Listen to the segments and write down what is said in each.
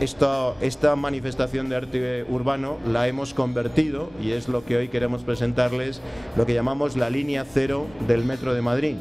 Esta, esta, manifestación de arte urbano la hemos convertido, y es lo que hoy queremos presentarles, lo que llamamos la línea cero del Metro de Madrid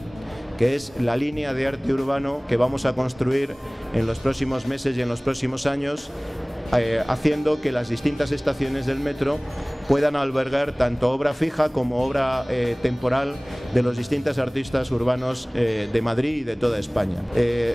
que es la línea de arte urbano que vamos a construir en los próximos meses y en los próximos años eh, haciendo que las distintas estaciones del metro puedan albergar tanto obra fija como obra eh, temporal de los distintos artistas urbanos eh, de Madrid y de toda España.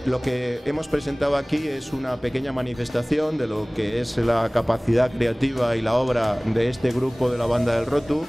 lo que hemos presentado aquí es una pequeña manifestación de lo que es la capacidad creativa y la obra de este grupo de la banda del Rotu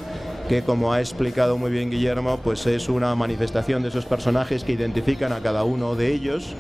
que como ha explicado muy bien Guillermo, pues es una manifestación de esos personajes que identifican a cada uno de ellos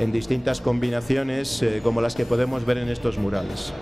en distintas combinaciones eh, como las que podemos ver en estos murales.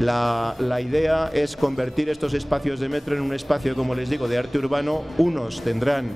La, la, idea es convertir estos espacios de metro en un espacio, como les digo, de arte urbano. Unos tendrán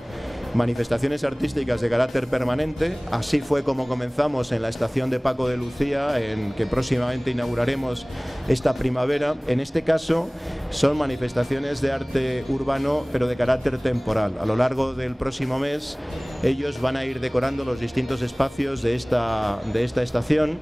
manifestaciones artísticas de carácter permanente. Así fue como comenzamos en la estación de Paco de Lucía, en que próximamente inauguraremos esta primavera. En este caso son manifestaciones de arte urbano, pero de carácter temporal. A lo largo del próximo mes ellos van a ir decorando los distintos espacios de esta, de esta estación,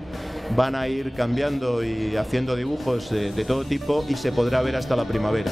van a ir cambiando y haciendo dibujos de, de todo tipo y se podrá ver hasta la primavera.